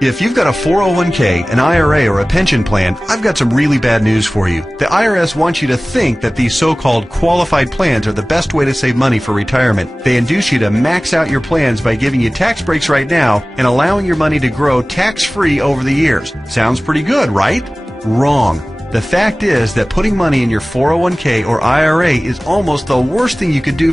If you've got a 401k, an IRA, or a pension plan, I've got some really bad news for you. The IRS wants you to think that these so-called qualified plans are the best way to save money for retirement. They induce you to max out your plans by giving you tax breaks right now and allowing your money to grow tax-free over the years. Sounds pretty good, right? Wrong. The fact is that putting money in your 401k or IRA is almost the worst thing you could do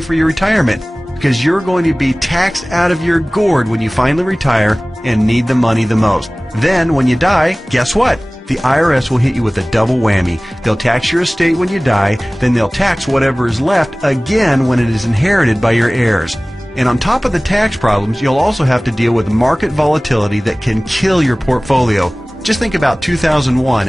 for your retirement because you're going to be taxed out of your gourd when you finally retire and need the money the most. Then, when you die, guess what? The IRS will hit you with a double whammy. They'll tax your estate when you die, then they'll tax whatever is left again when it is inherited by your heirs. And on top of the tax problems, you'll also have to deal with market volatility that can kill your portfolio. Just think about 2001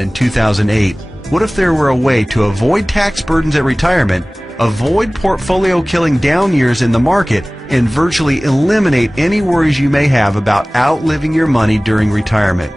and 2008. What if there were a way to avoid tax burdens at retirement avoid portfolio killing down years in the market, and virtually eliminate any worries you may have about outliving your money during retirement.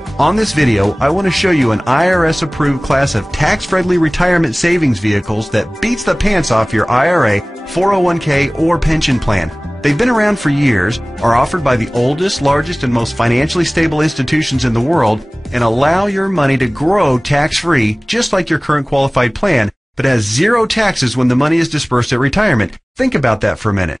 On this video, I want to show you an IRS approved class of tax-friendly retirement savings vehicles that beats the pants off your IRA, 401k, or pension plan. They've been around for years, are offered by the oldest, largest, and most financially stable institutions in the world, and allow your money to grow tax-free, just like your current qualified plan, but has zero taxes when the money is dispersed at retirement. Think about that for a minute.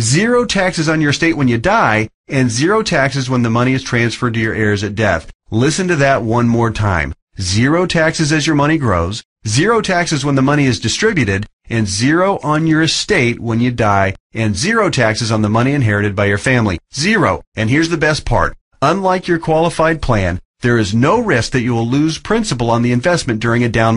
Zero taxes on your estate when you die, and zero taxes when the money is transferred to your heirs at death. Listen to that one more time. Zero taxes as your money grows, zero taxes when the money is distributed, and zero on your estate when you die, and zero taxes on the money inherited by your family. Zero. And here's the best part. Unlike your qualified plan, there is no risk that you will lose principal on the investment during a down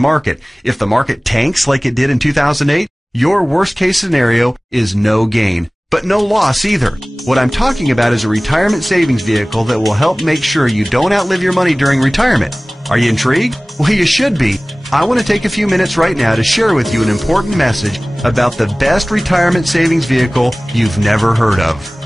market. If the market tanks like it did in 2008, your worst case scenario is no gain, but no loss either. What I'm talking about is a retirement savings vehicle that will help make sure you don't outlive your money during retirement. Are you intrigued? Well, you should be. I want to take a few minutes right now to share with you an important message about the best retirement savings vehicle you've never heard of.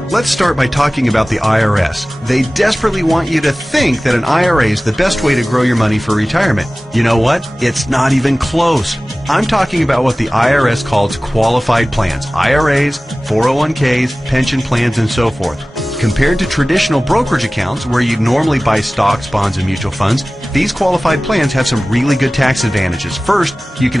Let's start by talking about the IRS. They desperately want you to think that an IRA is the best way to grow your money for retirement. You know what? It's not even close. I'm talking about what the IRS calls qualified plans IRAs, 401ks, pension plans, and so forth. Compared to traditional brokerage accounts where you normally buy stocks, bonds, and mutual funds, these qualified plans have some really good tax advantages. First, you can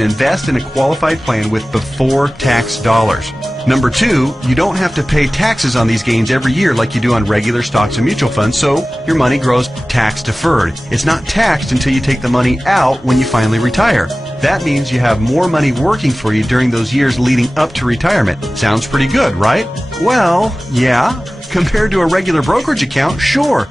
invest in a qualified plan with before tax dollars. Number two, you don't have to pay taxes on these gains every year like you do on regular stocks and mutual funds, so your money grows tax deferred. It's not taxed until you take the money out when you finally retire. That means you have more money working for you during those years leading up to retirement. Sounds pretty good, right? Well, yeah. Compared to a regular brokerage account, sure.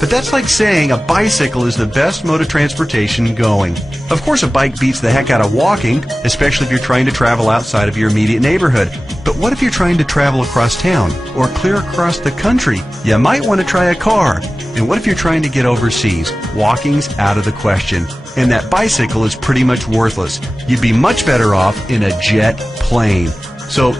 But that's like saying a bicycle is the best mode of transportation going. Of course, a bike beats the heck out of walking, especially if you're trying to travel outside of your immediate neighborhood. But what if you're trying to travel across town or clear across the country? You might want to try a car. And what if you're trying to get overseas? Walking's out of the question. And that bicycle is pretty much worthless. You'd be much better off in a jet plane. So,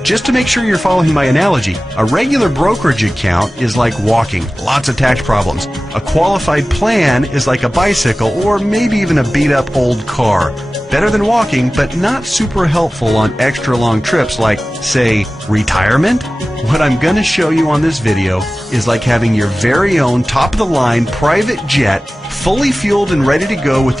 just to make sure you're following my analogy, a regular brokerage account is like walking, lots of tax problems. A qualified plan is like a bicycle or maybe even a beat up old car. Better than walking, but not super helpful on extra long trips like, say, retirement? What I'm going to show you on this video is like having your very own top of the line private jet, fully fueled and ready to go with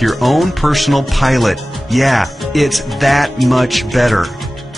your own personal pilot. Yeah, it's that much better.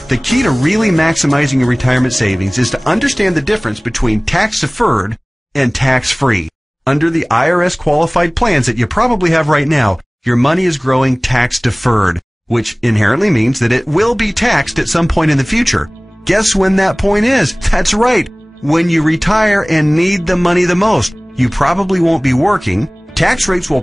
The key to really maximizing your retirement savings is to understand the difference between tax deferred and tax free. Under the IRS qualified plans that you probably have right now, your money is growing tax deferred, which inherently means that it will be taxed at some point in the future. Guess when that point is? That's right. When you retire and need the money the most. You probably won't be working. Tax rates will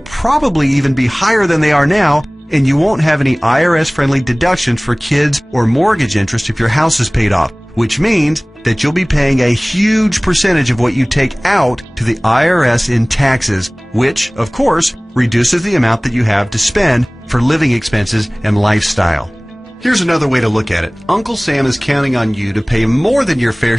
probably even be higher than they are now, and you won't have any IRS friendly deductions for kids or mortgage interest if your house is paid off, which means that you'll be paying a huge percentage of what you take out to the IRS in taxes, which, of course, reduces the amount that you have to spend for living expenses and lifestyle. Here's another way to look at it. Uncle Sam is counting on you to pay more than your fair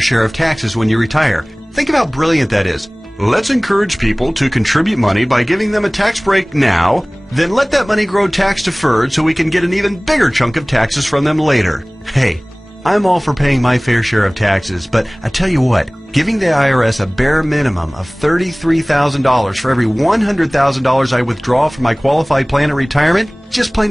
share of taxes when you retire. Think how brilliant that is. Let's encourage people to contribute money by giving them a tax break now, then let that money grow tax deferred so we can get an even bigger chunk of taxes from them later. Hey, I'm all for paying my fair share of taxes, but I tell you what, giving the IRS a bare minimum of $33,000 for every $100,000 I withdraw from my qualified plan at retirement? Just plain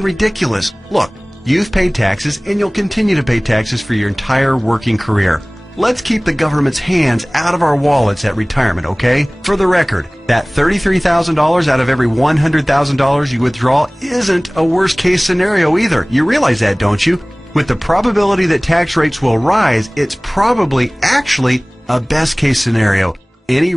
ridiculous. Look, you've paid taxes and you'll continue to pay taxes for your entire working career. Let's keep the government's hands out of our wallets at retirement, okay? For the record, that $33,000 out of every $100,000 you withdraw isn't a worst case scenario either. You realize that, don't you? With the probability that tax rates will rise, it's probably actually a best case scenario. Any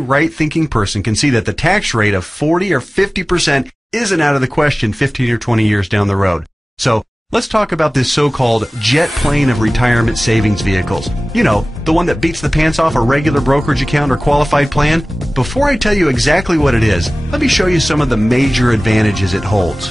right thinking person can see that the tax rate of 40 or 50% isn't out of the question 15 or 20 years down the road. So Let's talk about this so-called jet plane of retirement savings vehicles. You know, the one that beats the pants off a regular brokerage account or qualified plan. Before I tell you exactly what it is, let me show you some of the major advantages it holds.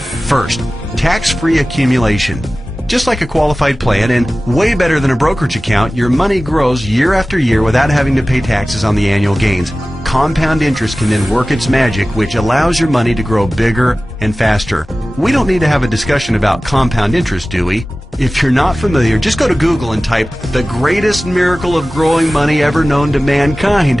First, tax-free accumulation. Just like a qualified plan and way better than a brokerage account, your money grows year after year without having to pay taxes on the annual gains. Compound interest can then work its magic, which allows your money to grow bigger and faster. We don't need to have a discussion about compound interest, do we? If you're not familiar, just go to Google and type the greatest miracle of growing money ever known to mankind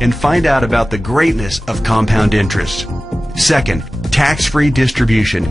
and find out about the greatness of compound interest. Second, tax-free distribution.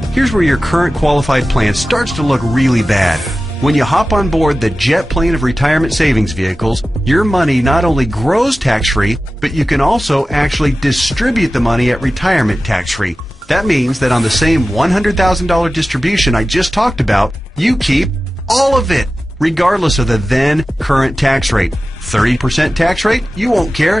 Here's where your current qualified plan starts to look really bad. When you hop on board the jet plane of retirement savings vehicles, your money not only grows tax free, but you can also actually distribute the money at retirement tax free. That means that on the same $100,000 distribution I just talked about, you keep all of it, regardless of the then current tax rate. 30% tax rate? You won't care.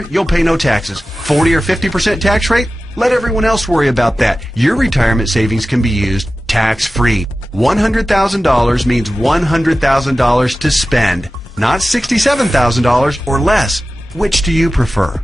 You'll pay no taxes. 40 or 50% tax rate? Let everyone else worry about that. Your retirement savings can be used tax free. $100,000 means $100,000 to spend, not $67,000 or less. Which do you prefer?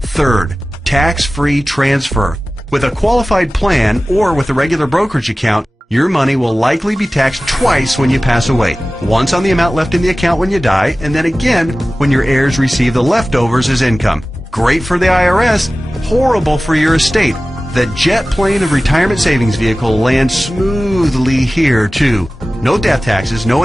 Third, tax free transfer. With a qualified plan or with a regular brokerage account, your money will likely be taxed twice when you pass away. Once on the amount left in the account when you die, and then again when your heirs receive the leftovers as income. Great for the IRS, horrible for your estate. The jet plane of retirement savings vehicle lands smoothly here too. No death taxes, no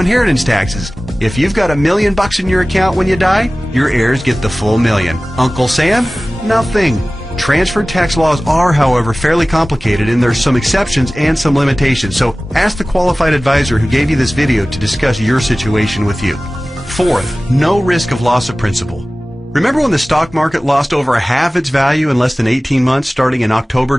inheritance taxes. If you've got a million bucks in your account when you die, your heirs get the full million. Uncle Sam? Nothing. Transfer tax laws are, however, fairly complicated and there's some exceptions and some limitations. So ask the qualified advisor who gave you this video to discuss your situation with you. Fourth, no risk of loss of principal. Remember when the stock market lost over half its value in less than 18 months starting in October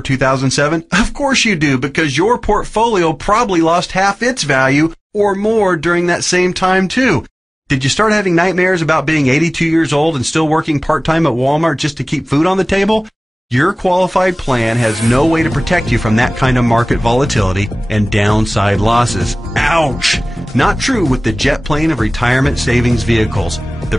2007? Of course you do, because your portfolio probably lost half its value or more during that same time too. Did you start having nightmares about being 82 years old and still working part-time at Walmart just to keep food on the table? Your qualified plan has no way to protect you from that kind of market volatility and downside losses. Ouch! Not true with the jet plane of retirement savings vehicles. The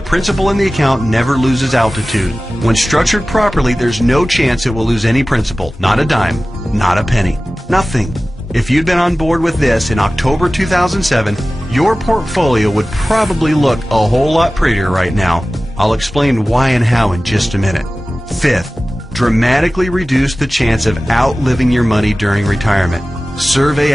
principal in the account never loses altitude. When structured properly, there's no chance it will lose any principal. Not a dime. Not a penny. Nothing. If you'd been on board with this in October 2007, your portfolio would probably look a whole lot prettier right now. I'll explain why and how in just a minute. Fifth, dramatically reduce the chance of outliving your money during retirement. Survey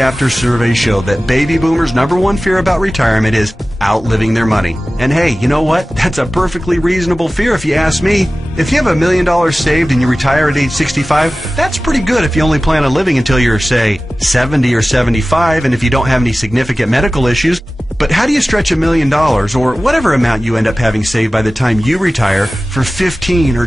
after survey show that baby boomers' number one fear about retirement is outliving their money. And hey, you know what? That's a perfectly reasonable fear if you ask me. If you have a million dollars saved and you retire at age 65, that's pretty good if you only plan on living until you're, say, 70 or 75 and if you don't have any significant medical issues. But how do you stretch a million dollars or whatever amount you end up having saved by the time you retire for 15 or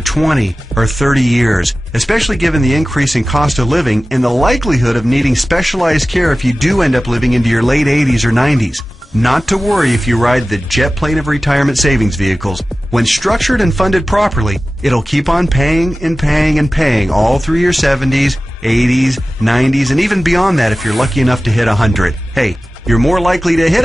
20 or 30 years, especially given the increase in cost of living and the likelihood of needing specialized care if you do end up living into your late 80s or 90s? Not to worry if you ride the jet plane of retirement savings vehicles. When structured and funded properly, it'll keep on paying and paying and paying all through your 70s, 80s, 90s, and even beyond that if you're lucky enough to hit 100. Hey, you're more likely to hit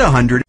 100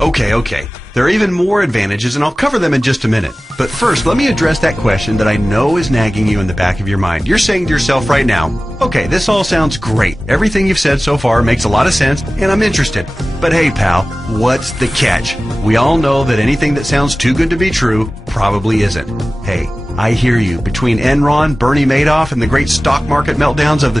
Okay, okay. There are even more advantages, and I'll cover them in just a minute. But first, let me address that question that I know is nagging you in the back of your mind. You're saying to yourself right now, okay, this all sounds great. Everything you've said so far makes a lot of sense, and I'm interested. But hey, pal, what's the catch? We all know that anything that sounds too good to be true probably isn't. Hey, I hear you. Between Enron, Bernie Madoff, and the great stock market meltdowns of the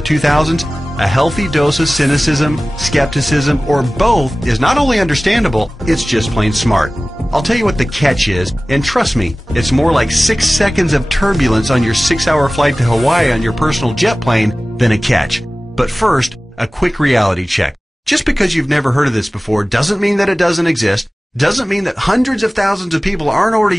2000s, a healthy dose of cynicism, skepticism, or both is not only understandable, it's just plain smart. I'll tell you what the catch is, and trust me, it's more like six seconds of turbulence on your six hour flight to Hawaii on your personal jet plane than a catch. But first, a quick reality check. Just because you've never heard of this before doesn't mean that it doesn't exist, doesn't mean that hundreds of thousands of people aren't already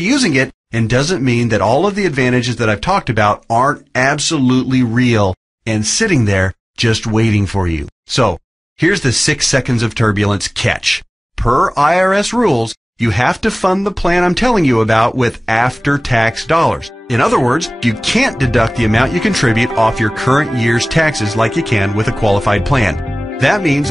using it, and doesn't mean that all of the advantages that I've talked about aren't absolutely real and sitting there just waiting for you. So, here's the six seconds of turbulence catch. Per IRS rules, you have to fund the plan I'm telling you about with after-tax dollars. In other words, you can't deduct the amount you contribute off your current year's taxes like you can with a qualified plan. That means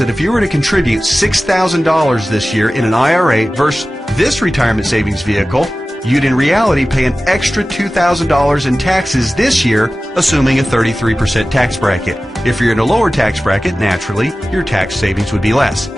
that if you were to contribute $6,000 this year in an IRA versus this retirement savings vehicle, you'd in reality pay an extra $2,000 in taxes this year, assuming a 33% tax bracket. If you're in a lower tax bracket, naturally, your tax savings would be less.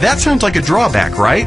That sounds like a drawback, right?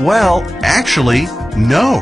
Well, actually, no.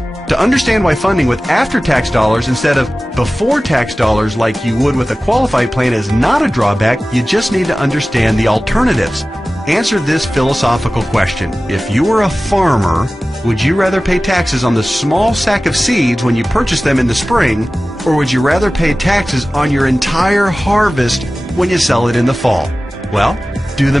To understand why funding with after-tax dollars instead of before-tax dollars like you would with a qualified plan is not a drawback, you just need to understand the alternatives. Answer this philosophical question. If you were a farmer, would you rather pay taxes on the small sack of seeds when you purchase them in the spring, or would you rather pay taxes on your entire harvest when you sell it in the fall? Well, do the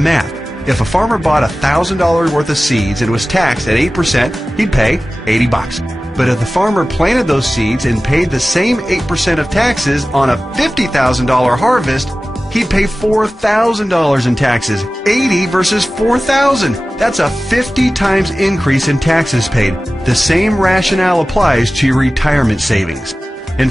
math. If a farmer bought $1,000 worth of seeds and was taxed at 8%, he'd pay 80 bucks. But if the farmer planted those seeds and paid the same 8% of taxes on a $50,000 harvest, he'd pay $4,000 in taxes. 80 versus 4,000. That's a 50 times increase in taxes paid. The same rationale applies to your retirement savings. In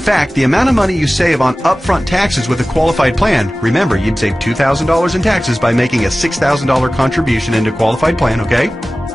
fact, the amount of money you save on upfront taxes with a qualified plan, remember, you'd save $2,000 in taxes by making a $6,000 contribution into qualified plan, okay?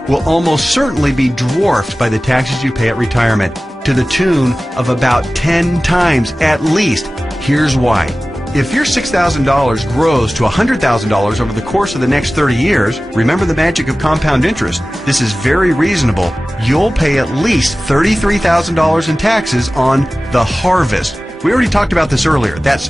Will almost certainly be dwarfed by the taxes you pay at retirement to the tune of about 10 times at least. Here's why. If your $6,000 grows to $100,000 over the course of the next 30 years, remember the magic of compound interest. This is very reasonable. You'll pay at least $33,000 in taxes on the harvest. We already talked about this earlier. That's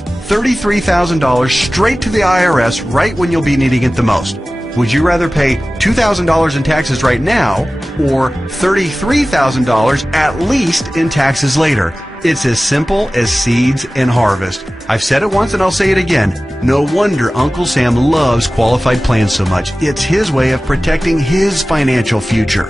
$33,000 straight to the IRS right when you'll be needing it the most. Would you rather pay $2,000 in taxes right now or $33,000 at least in taxes later? It's as simple as seeds and harvest. I've said it once and I'll say it again. No wonder Uncle Sam loves qualified plans so much. It's his way of protecting his financial future.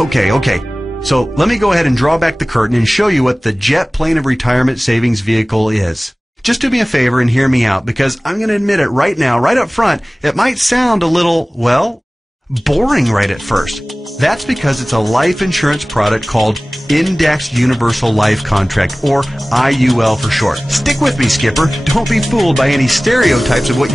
Okay, okay. So let me go ahead and draw back the curtain and show you what the jet plane of retirement savings vehicle is. Just do me a favor and hear me out because I'm going to admit it right now, right up front, it might sound a little, well, boring right at first. That's because it's a life insurance product called Indexed Universal Life Contract, or IUL for short. Stick with me, Skipper. Don't be fooled by any stereotypes of what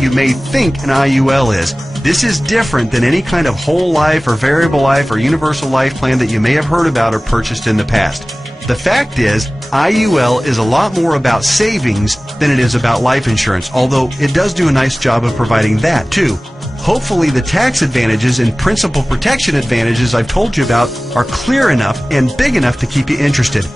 you may think an IUL is. This is different than any kind of whole life or variable life or universal life plan that you may have heard about or purchased in the past. The fact is, IUL is a lot more about savings than it is about life insurance, although it does do a nice job of providing that too. Hopefully the tax advantages and principal protection advantages I've told you about are clear enough and big enough to keep you interested.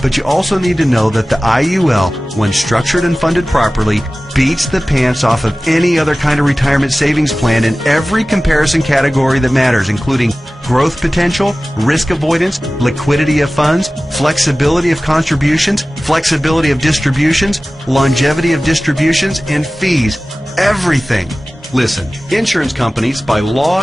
But you also need to know that the IUL, when structured and funded properly, beats the pants off of any other kind of retirement savings plan in every comparison category that matters, including growth potential, risk avoidance, liquidity of funds, flexibility of contributions, flexibility of distributions, longevity of distributions, and fees. Everything. Listen, insurance companies, by law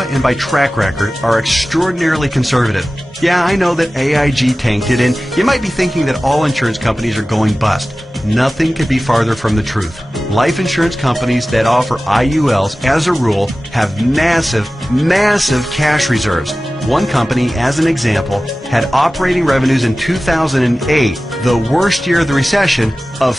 and by track record, are extraordinarily conservative. Yeah, I know that AIG tanked it, and you might be thinking that all insurance companies are going bust. Nothing could be farther from the truth. Life insurance companies that offer IULs, as a rule, have massive, massive cash reserves. One company, as an example, had operating revenues in 2008, the worst year of the recession, of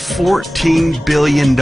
$14 billion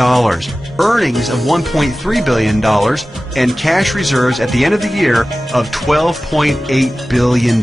earnings of $1.3 billion, and cash reserves at the end of the year of $12.8 billion.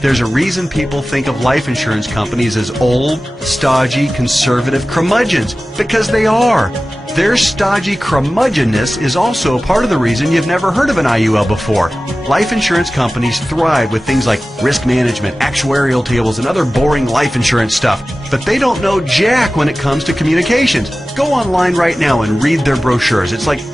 There's a reason people think of life insurance companies as old, stodgy, conservative curmudgeons, because they are. Their stodgy curmudgeonness is also part of the reason you've never heard of an IUL before. Life insurance companies thrive with things like risk management, actuarial tables, and other boring life insurance stuff, but they don't know jack when it comes to communications. Go online right now and read their brochures. It's like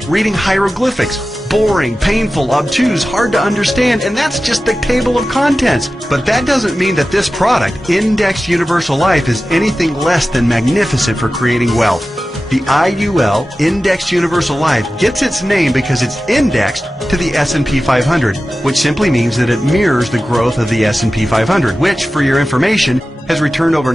reading hieroglyphics. boring, painful, obtuse, hard to understand, and that's just the table of contents. But that doesn't mean that this product, Indexed Universal Life, is anything less than magnificent for creating wealth. The IUL Indexed Universal Life gets its name because it's indexed to the S&P 500, which simply means that it mirrors the growth of the S&P 500, which, for your information, has returned over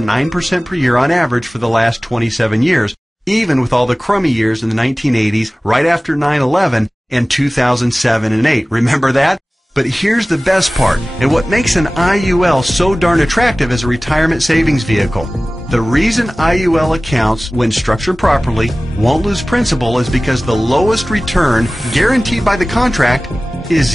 9% per year on average for the last 27 years, even with all the crummy years in the 1980s, right after 9-11, and 2007 and 8. Remember that? But here's the best part, and what makes an IUL so darn attractive as a retirement savings vehicle. The reason IUL accounts, when structured properly, won't lose principal is because the lowest return guaranteed by the contract is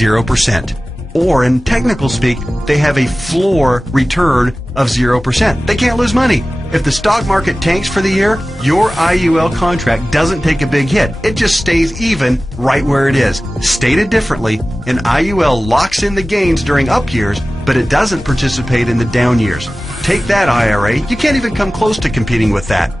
0% or in technical speak, they have a floor return of 0%. They can't lose money. If the stock market tanks for the year, your IUL contract doesn't take a big hit. It just stays even right where it is. Stated differently, an IUL locks in the gains during up years, but it doesn't participate in the down years. Take that IRA. You can't even come close to competing with that.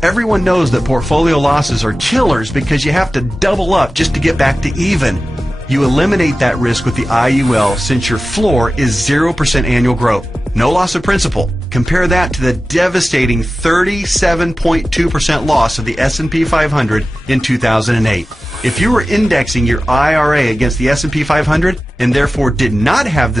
Everyone knows that portfolio losses are killers because you have to double up just to get back to even. You eliminate that risk with the IUL since your floor is 0% annual growth. No loss of principal. Compare that to the devastating 37.2% loss of the S&P 500 in 2008. If you were indexing your IRA against the S&P 500 and therefore did not have the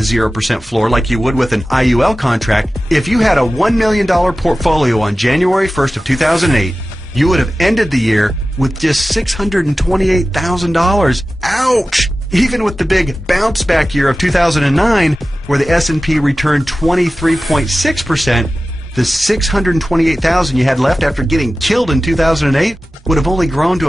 0% floor like you would with an IUL contract, if you had a $1 million portfolio on January 1st of 2008, you would have ended the year with just $628,000. Ouch! Even with the big bounce back year of 2009, where the S&P returned 23.6%, the 628,000 you had left after getting killed in 2008 would have only grown to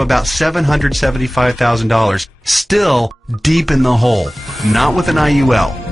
about $775,000. Still deep in the hole. Not with an IUL.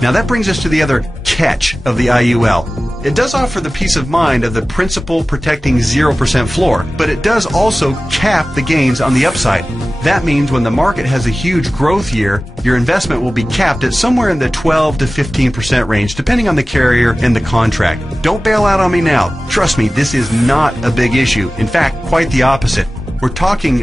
Now that brings us to the other catch of the IUL. It does offer the peace of mind of the principal protecting 0% floor, but it does also cap the gains on the upside. That means when the market has a huge growth year, your investment will be capped at somewhere in the 12 to 15% range, depending on the carrier and the contract. Don't bail out on me now. Trust me, this is not a big issue. In fact, quite the opposite. We're talking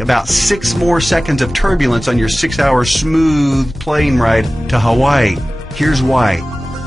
about six more seconds of turbulence on your six hour smooth plane ride to Hawaii. Here's why.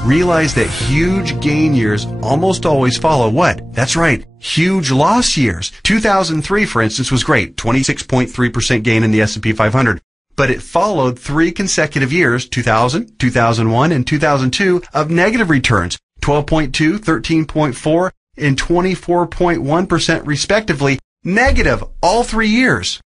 Realize that huge gain years almost always follow what? That's right, huge loss years. 2003, for instance, was great, 26.3% gain in the S&P 500. But it followed three consecutive years, 2000, 2001, and 2002, of negative returns, 12.2, 13.4, and 24.1% respectively, negative all three years.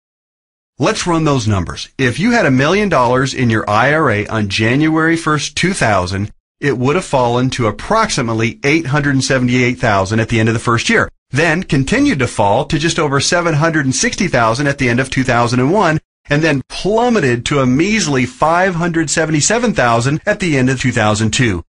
Let's run those numbers. If you had a million dollars in your IRA on January 1st, 2000, it would have fallen to approximately 878,000 at the end of the first year. Then continued to fall to just over 760,000 at the end of 2001 and then plummeted to a measly 577,000 at the end of 2002.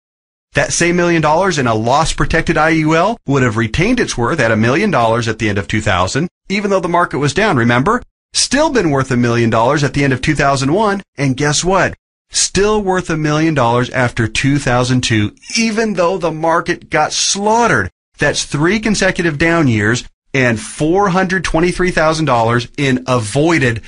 That same million dollars in a loss protected IUL would have retained its worth at a million dollars at the end of 2000, even though the market was down, remember? Still been worth a million dollars at the end of 2001, and guess what? Still worth a million dollars after 2002, even though the market got slaughtered. That's three consecutive down years and $423,000 in avoided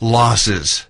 losses.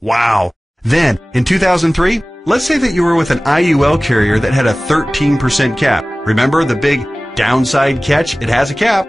Wow. Then, in 2003, let's say that you were with an IUL carrier that had a 13% cap. Remember the big downside catch? It has a cap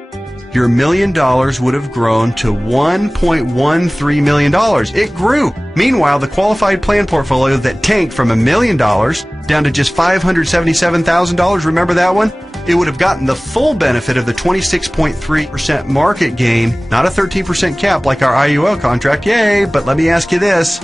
your million dollars would have grown to $1.13 million. It grew. Meanwhile, the qualified plan portfolio that tanked from a million dollars down to just $577,000, remember that one? It would have gotten the full benefit of the 26.3% market gain, not a 13% cap like our IUL contract. Yay! But let me ask you this.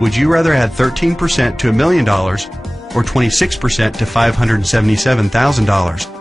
Would you rather add 13% to a million dollars or 26% to $577,000?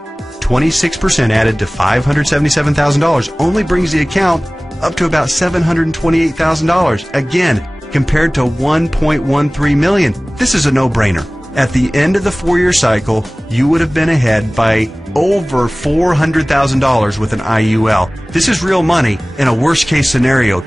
26% added to $577,000 only brings the account up to about $728,000. Again, compared to 1.13 million. This is a no-brainer. At the end of the four-year cycle, you would have been ahead by over $400,000 with an IUL. This is real money in a worst-case scenario.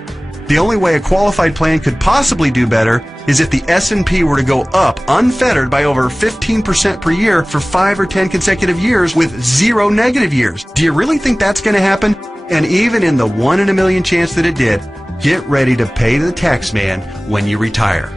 The only way a qualified plan could possibly do better is if the S&P were to go up unfettered by over 15% per year for 5 or 10 consecutive years with zero negative years. Do you really think that's going to happen? And even in the 1 in a million chance that it did, Get ready to pay the tax man when you retire.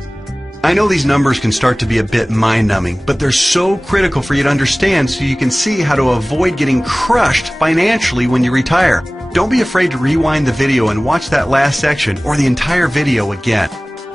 I know these numbers can start to be a bit mind numbing, but they're so critical for you to understand so you can see how to avoid getting crushed financially when you retire. Don't be afraid to rewind the video and watch that last section or the entire video again.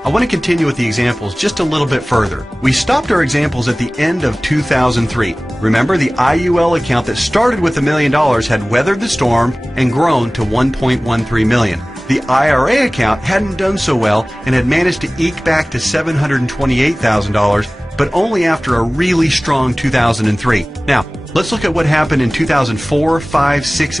I want to continue with the examples just a little bit further. We stopped our examples at the end of 2003. Remember, the IUL account that started with a million dollars had weathered the storm and grown to 1.13 million. The IRA account hadn't done so well and had managed to eke back to $728,000, but only after a really strong 2003. Now, let's look at what happened in 2004, 5, 6,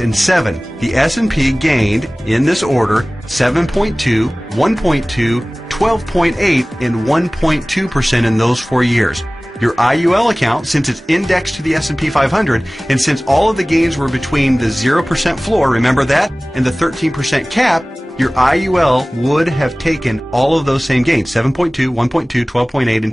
and 7. The S&P gained, in this order, 7.2, 1.2, 12.8, and 1.2% in those four years. Your IUL account, since it's indexed to the S&P 500, and since all of the gains were between the 0% floor, remember that, and the 13% cap, your IUL would have taken all of those same gains, 7.2, 1.2, 12.8, and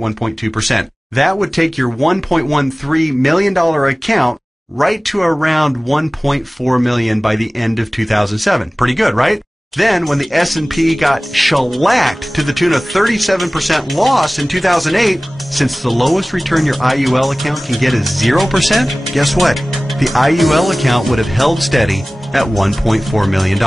1.2%. That would take your $1.13 million account right to around 1.4 million by the end of 2007. Pretty good, right? Then, when the S&P got shellacked to the tune of 37% loss in 2008, since the lowest return your IUL account can get is 0%, guess what? The IUL account would have held steady at $1.4 million.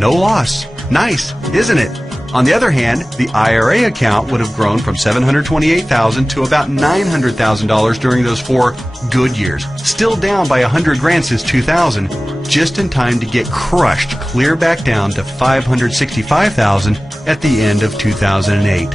No loss. Nice, isn't it? On the other hand, the IRA account would have grown from 728,000 to about $900,000 during those four good years, still down by 100 grand since 2000, just in time to get crushed clear back down to 565,000 at the end of 2008.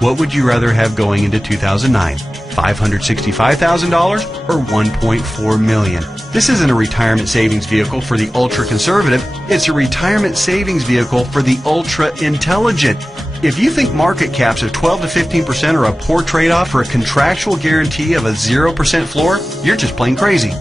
What would you rather have going into 2009? $565,000 or 1.4 million. This isn't a retirement savings vehicle for the ultra conservative. It's a retirement savings vehicle for the ultra intelligent. If you think market caps of 12 to 15% are a poor trade-off for a contractual guarantee of a 0% floor, you're just plain crazy.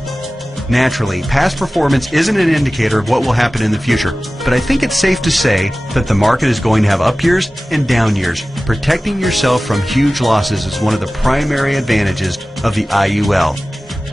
Naturally, past performance isn't an indicator of what will happen in the future, but I think it's safe to say that the market is going to have up years and down years. Protecting yourself from huge losses is one of the primary advantages of the IUL.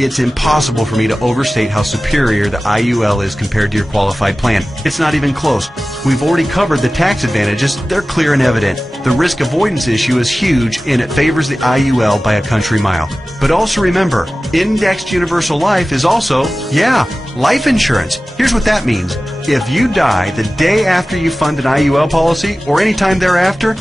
It's impossible for me to overstate how superior the IUL is compared to your qualified plan. It's not even close. We've already covered the tax advantages. They're clear and evident. The risk avoidance issue is huge and it favors the IUL by a country mile. But also remember, indexed universal life is also, yeah, life insurance. Here's what that means. If you die the day after you fund an IUL policy or any time thereafter,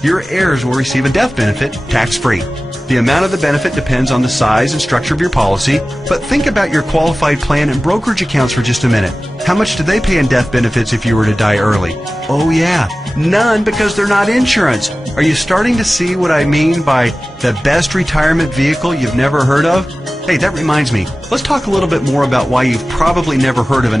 your heirs will receive a death benefit tax free. The amount of the benefit depends on the size and structure of your policy, but think about your qualified plan and brokerage accounts for just a minute. How much do they pay in death benefits if you were to die early? Oh yeah, none because they're not insurance. Are you starting to see what I mean by the best retirement vehicle you've never heard of? Hey, that reminds me. Let's talk a little bit more about why you've probably never heard of an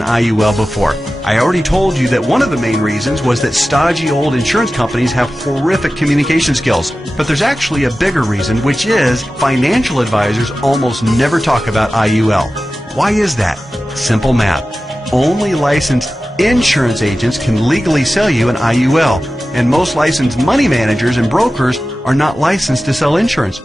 IUL before. I already told you that one of the main reasons was that stodgy old insurance companies have horrific communication skills. But there's actually a bigger reason, which is financial advisors almost never talk about IUL. Why is that? Simple math. Only licensed insurance agents can legally sell you an IUL, and most licensed money managers and brokers are not licensed to sell insurance.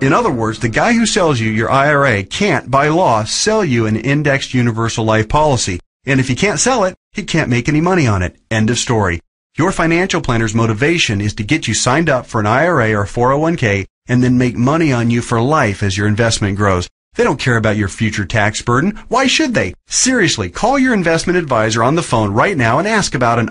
In other words, the guy who sells you your IRA can't, by law, sell you an indexed universal life policy. And if he can't sell it, he can't make any money on it. End of story. Your financial planner's motivation is to get you signed up for an IRA or 401k and then make money on you for life as your investment grows. They don't care about your future tax burden. Why should they? Seriously, call your investment advisor on the phone right now and ask about an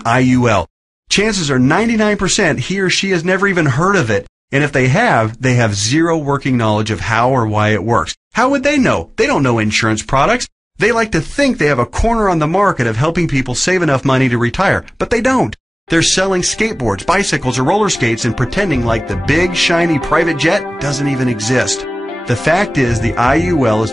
IUL. Chances are 99% he or she has never even heard of it and if they have, they have zero working knowledge of how or why it works. How would they know? They don't know insurance products. They like to think they have a corner on the market of helping people save enough money to retire, but they don't. They're selling skateboards, bicycles, or roller skates and pretending like the big, shiny private jet doesn't even exist. The fact is, the IUL is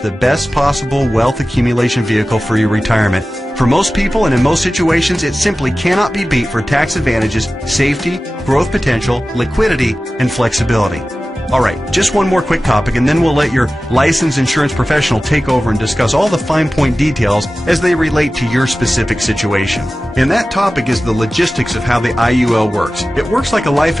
the best possible wealth accumulation vehicle for your retirement. For most people and in most situations, it simply cannot be beat for tax advantages, safety, growth potential, liquidity, and flexibility. Alright, just one more quick topic and then we'll let your licensed insurance professional take over and discuss all the fine point details as they relate to your specific situation. And that topic is the logistics of how the IUL works. It works like a life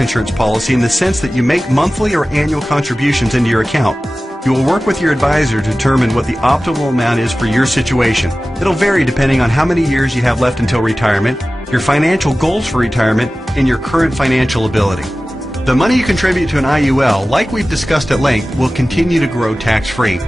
insurance policy in the sense that you make monthly or annual contributions into your account. You will work with your advisor to determine what the optimal amount is for your situation. It'll vary depending on how many years you have left until retirement, your financial goals for retirement, and your current financial ability. The money you contribute to an IUL, like we've discussed at length, will continue to grow tax free.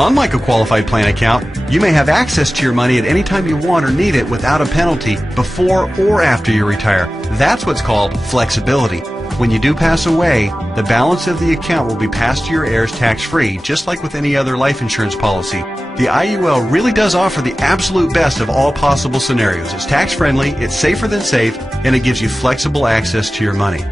Unlike a qualified plan account, you may have access to your money at any time you want or need it without a penalty before or after you retire. That's what's called flexibility. When you do pass away, the balance of the account will be passed to your heirs tax free, just like with any other life insurance policy. The IUL really does offer the absolute best of all possible scenarios. It's tax friendly, it's safer than safe, and it gives you flexible access to your money.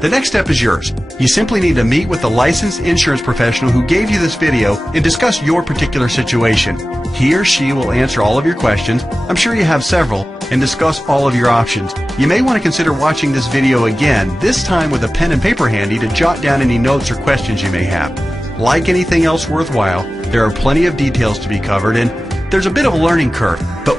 The next step is yours. You simply need to meet with the licensed insurance professional who gave you this video and discuss your particular situation. He or she will answer all of your questions, I'm sure you have several, and discuss all of your options. You may want to consider watching this video again, this time with a pen and paper handy to jot down any notes or questions you may have. Like anything else worthwhile, there are plenty of details to be covered and there's a bit of a learning curve. But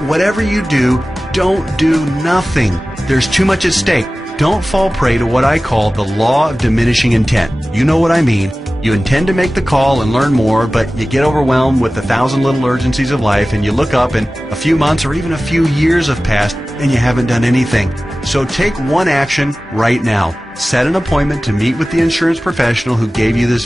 whatever you do, don't do nothing. There's too much at stake. Don't fall prey to what I call the law of diminishing intent. You know what I mean. You intend to make the call and learn more, but you get overwhelmed with the thousand little urgencies of life and you look up and a few months or even a few years have passed and you haven't done anything. So take one action right now. Set an appointment to meet with the insurance professional who gave you this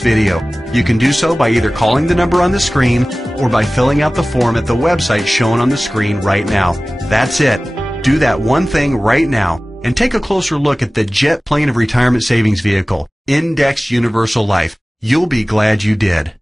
video. You can do so by either calling the number on the screen or by filling out the form at the website shown on the screen right now. That's it. Do that one thing right now and take a closer look at the jet plane of retirement savings vehicle, Indexed Universal Life. You'll be glad you did.